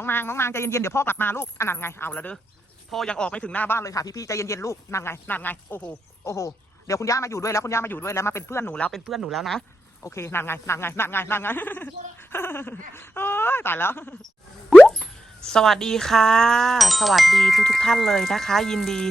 น้องนางน้องนางใจเย็นๆเดี๋ยวพ่อกลับมาลูกอันนั้นไงเอาละเด้อพ่อยังออกไม่ถึงหน้าบ้านเลยค่ะพี่ๆใจเย็นๆลูกนั่นไงนั่นไงโอ้โหโอ้โหเดี๋ยวคุณย่ามาอยู่ด้วยแล้วคุณย่ามาอยู่ด้วยแล้วมาเป็นเพื่อนหนูแล้วเป็นเพื่อนหนูแล้วนะโอเคนั่นไงนั่นไงนั่นไงนั่นไงโอ้ยตายแล้ว สวัสดีค่ะ สวัสดีทุกทท่านเลยนะคะ ยินดี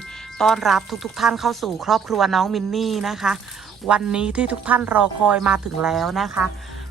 ต้อนรับทุกๆทท่านเข้าสู่ครอบครัวน้องมินนี่นะคะ วันนี้ที่ทุกท่านรอคอยมาถึงแล้วนะคะ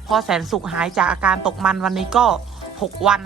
พอแสนสุขหายจากอาการตกมันวันนี้ก็ 6 วัน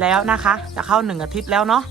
แล้วนะคะ จะเข้าหนึ่งอาทิตย์แล้วเนาะ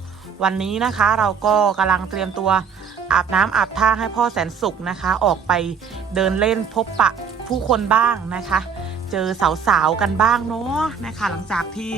วันนี้นะคะเราก็กำลังเตรียมตัวอาบน้ำอาบท่าให้พ่อแสนสุขนะคะ ออกไปเดินเล่นพบปะผู้คนบ้างนะคะ เจอสาวๆกันบ้างเนาะนะคะ หลังจากที่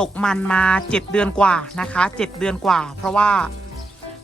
ตกมันมา 7 เดือนกว่านะคะ7เดือนกว่า เพราะว่า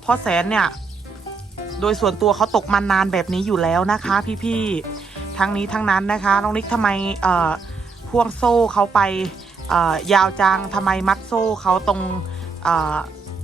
พ่อแสนเนี่ยโดยส่วนตัวเขาตกมันนานแบบนี้อยู่แล้วนะคะ พี่ๆทั้งนี้ทั้งนั้นนะคะน้องนิกทำไมเอ่อพ่วงโซ่เขาไป ยาวจังทำไมมัดโซ่เขาตรง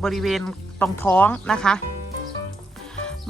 บริเวณตรงท้องนะคะ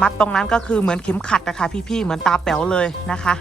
มัดตรงนั้นก็คือเหมือนเข็มขัดนะคะพี่ๆเหมือนตาแป๋วเลยนะคะ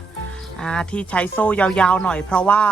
ที่ใช้โซ่ยาวๆหน่อยเพราะว่า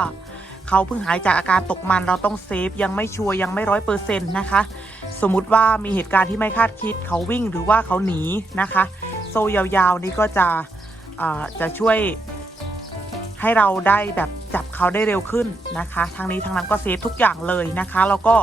เขาเพิ่งหายจากอาการตกมันเราต้องเซฟยังไม่ชัวร์ยังไม่ร้อยเปอร์เซ็นต์นะคะ สมมุติว่ามีเหตุการณ์ที่ไม่คาดคิดเขาวิ่งหรือว่าเขาหนีนะคะ โซ่ยาวๆนี้ก็จะจะช่วย ให้เราได้แบบจับเขาได้เร็วขึ้นนะคะทั้งนี้ทั้งนั้นก็เซฟทุกอย่างเลยนะคะ แล้วก็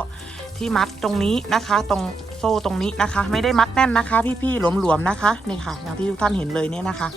ที่มัดตรงนี้นะคะ ตรงโซ่ตรงนี้นะคะ ไม่ได้มัดแน่นนะคะ พี่ๆหลวมๆนะคะนี่ค่ะ อย่างที่ทุกท่านเห็นเลยเนี่ยนะคะ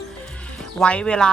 ไว้เวลา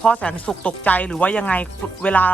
พ่อแสนสุขตกใจหรือว่ายังไงเวลา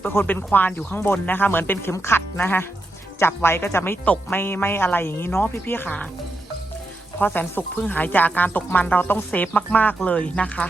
เป็นคนเป็นควานอยู่ข้างบนนะคะ เหมือนเป็นเข็มขัดนะคะจับไว้ก็จะไม่ตกไม่ไม่อะไรอย่างนี้เนาะพี่ๆค่ะพ่อแสนสุขเพิ่งหายจากอาการตกมันเราต้องเซฟมาก ๆเลยนะคะ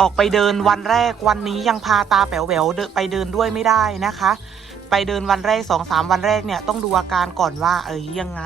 ออกไปเดินวันแรกวันนี้ยังพาตาแป๋วแหววเดินไปเดินด้วยไม่ได้นะคะ ไปเดินวันแรกสองสามวันแรกเนี่ยต้องดูอาการก่อนว่า เอ้ยยังไง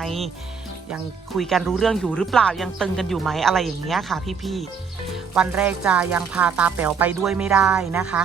ยังคุยกันรู้เรื่องอยู่หรือเปล่ายังตึงกันอยู่ไหมอะไรอย่างเงี้ยค่ะ พี่ๆวันแรกจะยังพาตาแป๋วไปด้วยไม่ได้นะคะ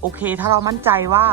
โอเค ถ้าเรามั่นใจว่า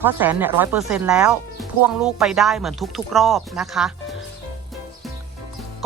พ่อแสนเนี่ยร้อยเปอร์เซ็นแล้วพ่วงลูกไปได้เหมือนทุกๆ รอบนะคะ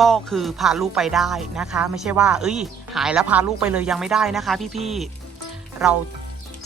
ก็คือพาลูกไปได้นะคะ ไม่ใช่ว่า เอ้ย หายแล้วพาลูกไปเลยยังไม่ได้นะคะ พี่ๆเรา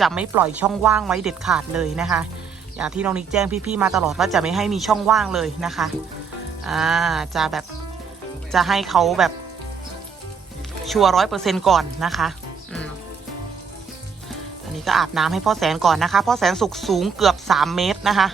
จะไม่ปล่อยช่องว่างไว้เด็ดขาดเลยนะคะ อย่างที่น้องนิกแจ้งพี่ๆมาตลอดว่าจะไม่ให้มีช่องว่างเลยนะคะอ่าจะแบบจะให้เขาแบบชัวร้อยเปอร์เซ็นก่อนนะคะอืมอันนี้ก็อาบน้ำให้พ่อแสนก่อนนะคะ พ่อแสนสุกสูงเกือบ3เมตรนะคะ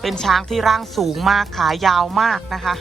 เป็นช้างที่ร่างสูงมากขายาวมากนะคะ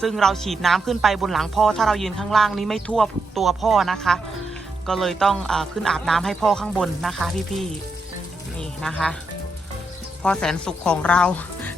ซึ่งเราฉีดน้ำขึ้นไปบนหลังพ่อ ถ้าเรายืนข้างล่างนี้ไม่ทั่วตัวพ่อนะคะ ก็เลยต้องอขึ้นอาบน้ำให้พ่อข้างบนนะคะ พี่ๆนี่นะคะพ่อแสนสุขของเรา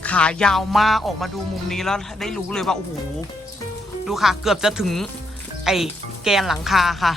ขายาวมากออกมาดูมุมนี้แล้วได้รู้เลยว่าโอ้โหดูค่ะ เกือบจะถึง ไอ้แกนหลังคาค่ะ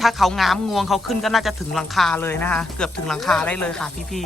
ถ้าเขาง้ามงวงเขาขึ้นก็น่าจะถึงหลังคาเลยนะคะ เกือบถึงหลังคาได้เลยค่ะ พี่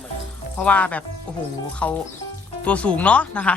ๆเพราะว่าแบบโอ้โหเขาตัวสูงเนาะนะคะ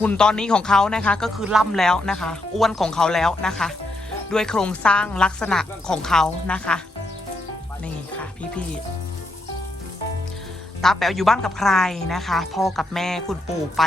หุ่นตอนนี้ของเขานะคะก็คือล่ำแล้วนะคะ อ้วนของเขาแล้วนะคะ ด้วยโครงสร้างลักษณะของเขานะคะนี่ค่ะพี่ๆตาแป๋วอยู่บ้านกับใครนะคะ พ่อกับแม่คุณปู่ไป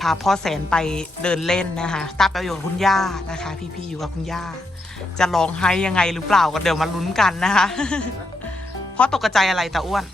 พาพ่อแสนไปเดินเล่นนะคะตาแป๋วอยู่กับคุณย่านะคะ พี่ๆอยู่กับคุณย่า จะร้องไห้ยังไงหรือเปล่าก็เดี๋ยวมาลุ้นกันนะคะพ่อตกใจอะไรตาอ้วน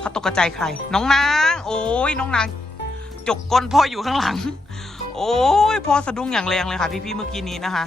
พ่อตกใจใคร น้องนาง โอ้ยน้องนาง จกก้นพ่ออยู่ข้างหลัง โอ้ยพ่อสะดุ้งอย่างแรงเลยค่ะ พี่ๆเมื่อกี้นี้นะคะ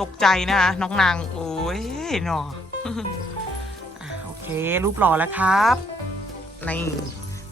ตกใจนะคะน้องนาง โอ้ยหนออะโอเค รูปหล่อแล้วครับใน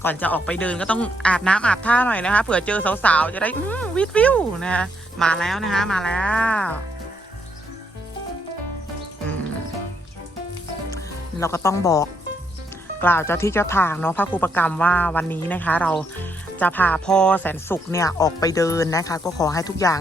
ก่อนจะออกไปเดินก็ต้องอาบน้ำอาบท่าหน่อยนะคะเผื่อเจอสาวๆจะได้วิดวิวนะคะมาแล้วนะคะมาแล้วเราก็ต้องบอก กล่าวเจ้าที่เจ้าทางเนาะพระครูประกรรมว่าวันนี้นะคะ เราจะพาพ่อแสนสุขเนี่ยออกไปเดินนะคะ ก็ขอให้ทุกอย่าง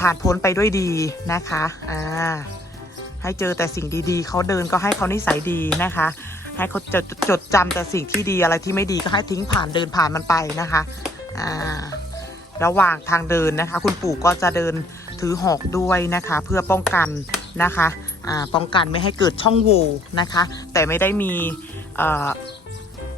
ผ่านพ้นไปด้วยดีนะคะอ่าให้เจอแต่สิ่งดีๆ เขาเดินก็ให้เขานิสัยดีนะคะ ให้เขาจดจดจำแต่สิ่งที่ดีอะไรที่ไม่ดีก็ให้ทิ้งผ่านเดินผ่านมันไปนะคะอ่าระหว่างทางเดินนะคะ คุณปู่ก็จะเดินถือหอกด้วยนะคะ เพื่อป้องกันนะคะ ป้องกันไม่ให้เกิดช่องโหว่นะคะ แต่ไม่ได้มีเ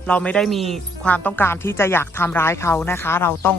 เราไม่ได้มีความต้องการที่จะอยากทำร้ายเขานะคะ เราต้อง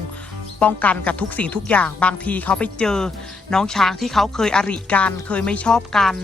ป้องกันกับทุกสิ่งทุกอย่างบางทีเขาไปเจอน้องช้างที่เขาเคยอริกันเคยไม่ชอบกัน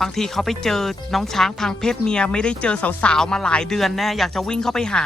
บางทีเขาไปเจอน้องช้างพังเพศเมีย ไม่ได้เจอสาวๆมาหลายเดือนแน่อยากจะวิ่งเข้าไปหา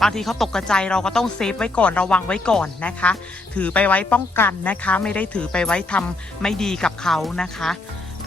บางทีเขาตกกระใจเราก็ต้องเซฟไว้ก่อนระวังไว้ก่อนนะคะ ถือไปไว้ป้องกันนะคะ ไม่ได้ถือไปไว้ทำไม่ดีกับเขานะคะ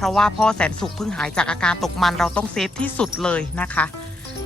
ราะว่าพ่อแสนสุขเพิ่งหายจากอาการตกมันเราต้องเซฟที่สุดเลยนะคะ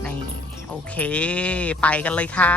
นี่โอเค ไปกันเลยค่ะ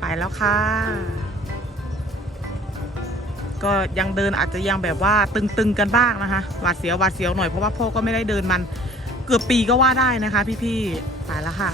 ไปแล้วค่ะ ก็ยังเดินอาจจะยังแบบว่าตึงๆกันบ้างนะคะหวาดเสียวหวาดเสียวหน่อยเพราะว่าพ่อก็ไม่ได้เดินมันเกือบปีก็ว่าได้นะคะ พี่ๆไปแล้วค่ะ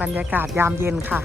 บรรยากาศยามเย็นค่ะ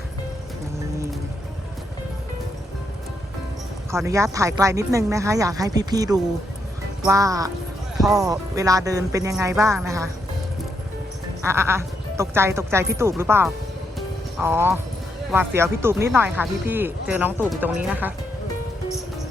ออนุญาตถ่ายไกลนิดนึงนะคะ อยากให้พี่ๆดูว่าพ่อเวลาเดินเป็นยังไงบ้างนะคะอะอะตกใจตกใจพี่ตูบหรือเปล่า อ๋อหวาดเสียวพี่ตูบนิดหน่อยค่ะพี่ๆเจอน้องตูบอยู่ตรงนี้นะคะ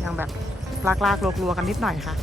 ยังแบบลากลากลัวๆกันนิดหน่อยค่ะ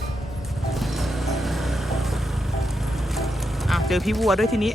อะเจอพี่วัวด้วยทีนี้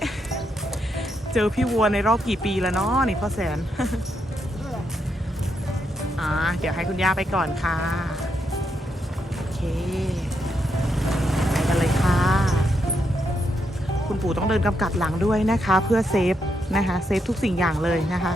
เจอพี่วัวในรอบกี่ปีแล้วเนาะนี่พ่อแสน อ่าเดี๋ยวให้คุณย่าไปก่อนค่ะ โอเค ไปกันเลยค่ะ คุณปู่ต้องเดินกำกับหลังด้วยนะคะ เพื่อเซฟนะคะเซฟทุกสิ่งอย่างเลยนะคะ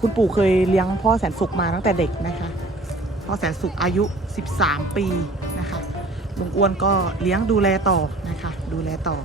คุณปู่เคยเลี้ยงพ่อแสนสุขมาตั้งแต่เด็กนะคะ พ่อแสนสุขอายุ 13 ปีนะคะลุงอ้วนก็เลี้ยงดูแลต่อนะคะ ดูแลต่อ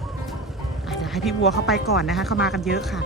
เดี๋ยวให้พี่บัวเข้าไปก่อนนะคะ เข้ามากันเยอะค่ะ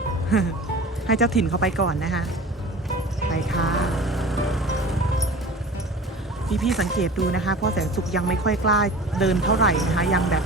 ให้เจ้าถิ่นเข้าไปก่อนนะคะ พี่พี่ๆสังเกตดูนะคะพ่อแสนสุขยังไม่ค่อยกล้าเดินเท่าไหร่นะคะยังแบบ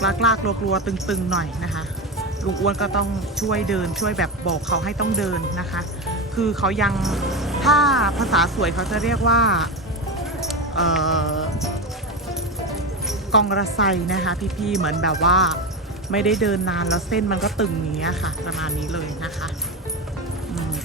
กล้ากล้ากลัวกลัวๆตึงๆหน่อยนะคะลุงอ้วนก็ต้องช่วยเดินช่วยแบบบอกเขาให้ต้องเดินนะคะ คือเขายังถ้าภาษาสวยเขาจะเรียกว่าเอ่อกองระไซนะคะพี่ๆเหมือนแบบว่าไม่ได้เดินนานแล้วเส้นมันก็ตึงอย่างเงี้ยค่ะ ประมาณนี้เลยนะคะ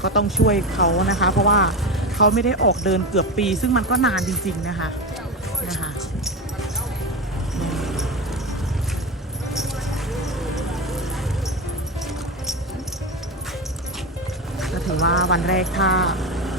ก็ต้องช่วยเขานะคะ เพราะว่า เขาไม่ได้ออกเดินเกือบปี ซึ่งมันก็นานจริง ๆ นะคะนะคะก็ถือว่าวันแรกถ้า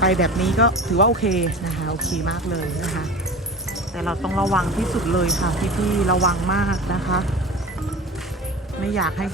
ไปแบบนี้ก็ถือว่าโอเคนะคะโอเคมากเลยนะคะ แต่เราต้องระวังที่สุดเลยค่ะพี่ๆระวังมากนะคะ ไม่อยากให้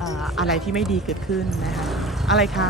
ออะไรที่ไม่ดีเกิดขึ้นนะคะ อะไรคะ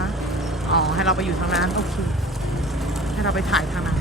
อ๋อ ให้เราไปอยู่ทางนั้น โอเค ให้เราไปถ่ายทางนั้น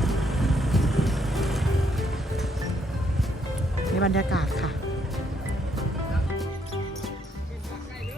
นี่บรรยากาศค่ะ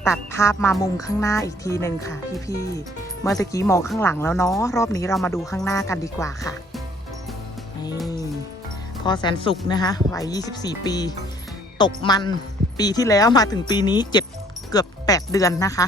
ตัดภาพมามุมข้างหน้าอีกทีหนึ่งค่ะพี่ๆเมื่อตะกี้มองข้างหลังแล้วเนาะรอบนี้เรามาดูข้างหน้ากันดีกว่าค่ะนี่พอแสนสุขนะคะวัย 24 ปี ตกมันปีที่แล้วมาถึงปีนี้เจ็ดเกือบ 8 เดือนนะคะ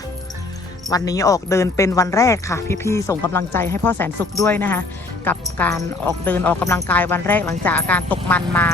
วันนี้ออกเดินเป็นวันแรกค่ะ พี่ๆส่งกำลังใจให้พ่อแสนสุขด้วยนะคะ กับการออกเดินออกกำลังกายวันแรกหลังจากอาการตกมันมา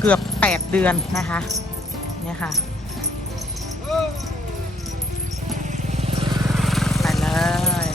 เกือบ 8 เดือนนะคะเนี่ยค่ะไปเลย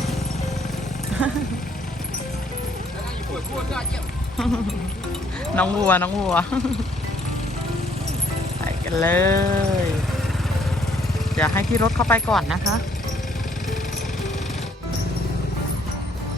น้องวัวน้องวัวไปกันเลย เดี๋ยวให้พี่รถเข้าไปก่อนนะคะ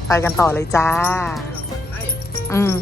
ไปกันต่อเลยจ้า อืม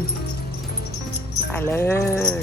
ไปเล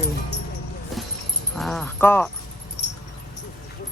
ย อ่า ก็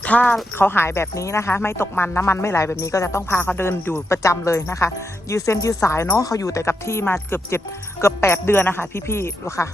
ถ้าเขาหายแบบนี้นะคะ ไม่ตกมันน้ำมันไม่ไหลแบบนี้ก็จะต้องพาเขาเดินอยู่ประจำเลยนะคะ ยืดเส้นยืดสายเนาะเขาอยู่แต่กับที่มาเกือบเจ็ดเกือบแปดเดือนนะคะ พี่ๆดูค่ะ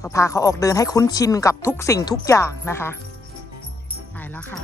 ก็พาเขาออกเดินให้คุ้นชินกับทุกสิ่งทุกอย่างนะคะไปแล้วค่ะ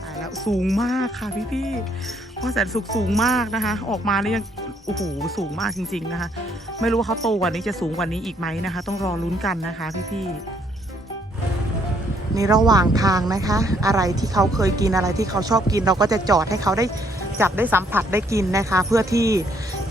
ไปแล้วสูงมากค่ะพี่ๆ พ่อแสนสุกสูงมากนะคะ ออกมาแล้วยังโอ้โหสูงมากจริง ๆนะคะ ไม่รู้ว่าเขาโตกว่านี้จะสูงกว่านี้อีกไหมนะคะ ต้องรอลุ้นกันนะคะพี่ๆในระหว่างทางนะคะ อะไรที่เขาเคยกินอะไรที่เขาชอบกินเราก็จะจอดให้เขาได้ จับได้สัมผัสได้กินนะคะ เพื่อที่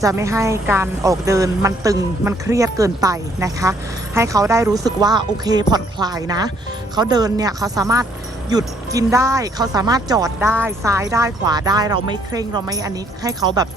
จะไม่ให้การออกเดินมันตึงมันเครียดเกินไปนะคะ ให้เขาได้รู้สึกว่าโอเคผ่อนคลายนะ เขาเดินเนี่ยเขาสามารถหยุดกินได้ เขาสามารถจอดได้ซ้ายได้ขวาได้เราไม่เคร่งเราไม่อันนี้ให้เขาแบบ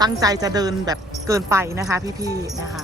ตั้งใจจะเดินแบบเกินไปนะคะพี่ๆนะคะ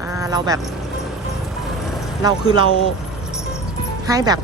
อ่าเราแบบ เราคือเราให้แบบ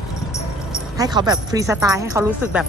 ให้เขาแบบฟรีสไตล์ให้เขารู้สึกแบบ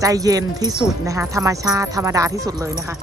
ใจเย็นที่สุดนะคะ ธรรมชาติธรรมดาที่สุดเลยนะคะ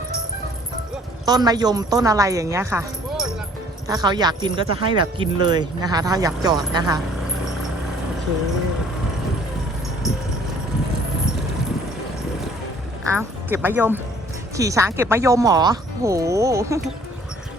ต้นมะยมต้นอะไรอย่างเงี้ยค่ะ ถ้าเขาอยากกินก็จะให้แบบกินเลยนะคะ ถ้าอยากจอดนะคะโอเคเอาเก็บมะยม ขี่ช้างเก็บมะยมเหรอโห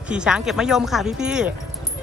ขี่ช้างเก็บมะยมค่ะพี่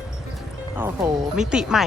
ๆโอ้โห มิติใหม่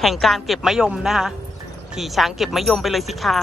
แห่งการเก็บมะยมนะคะ ขี่ช้างเก็บมะยมไปเลยสิคะ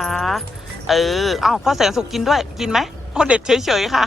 เอออ้าวพ่อแสนสุกกินด้วยกินไหมโอ้เด็ดเฉยๆค่ะ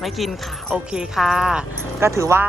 ไม่กินค่ะ โอเคค่ะ ก็ถือว่า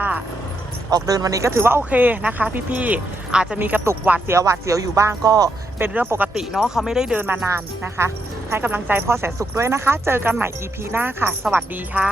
ออกเดินวันนี้ก็ถือว่าโอเคนะคะ พี่ๆอาจจะมีกระตุกหวาดเสียวหวาดเสียวอยู่บ้างก็เป็นเรื่องปกติเนาะเขาไม่ได้เดินมานานนะคะ ให้กำลังใจพ่อแสนสุขด้วยนะคะ เจอกันใหม่ EP หน้าค่ะ สวัสดีค่ะ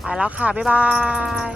ไปแล้วค่ะ บ๊ายบาย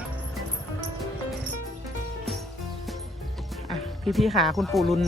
พี่ๆค่ะคุณปู่รุน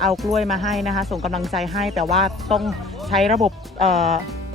เอากล้วยมาให้นะคะ ส่งกำลังใจให้แต่ว่าต้องใช้ระบบ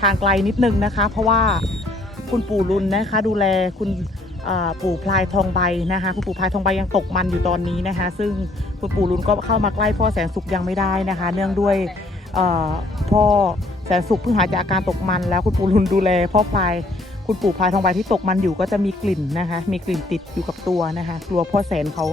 ทางไกลนิดนึงนะคะ เพราะว่าคุณปู่รุนนะคะ ดูแลคุณปู่พลายทองใบนะคะ คุณปู่พลายทองใบยังตกมันอยู่ตอนนี้นะคะ ซึ่งคุณปู่รุนก็เข้ามาใกล้พ่อแสนสุขยังไม่ได้นะคะ เนื่องด้วยพ่อแสนสุขเพิ่งหายจากอาการตกมันแล้วคุณปู่รุนดูแลพ่อพลายคุณปู่พลายทองใบที่ตกมันอยู่ก็จะมีกลิ่นนะคะ มีกลิ่นติดอยู่กับตัวนะคะ กลัวพ่อแสนเขา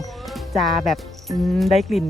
จะแบบได้กลิ่น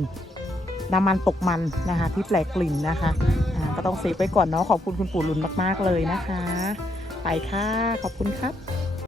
น้ำมันตกมันนะคะที่แปลกกลิ่นนะคะก็ต้องเซฟไว้ก่อนเนาะขอบคุณคุณปู่ลุนมากๆเลยนะคะ ไปค่ะ ขอบคุณครับ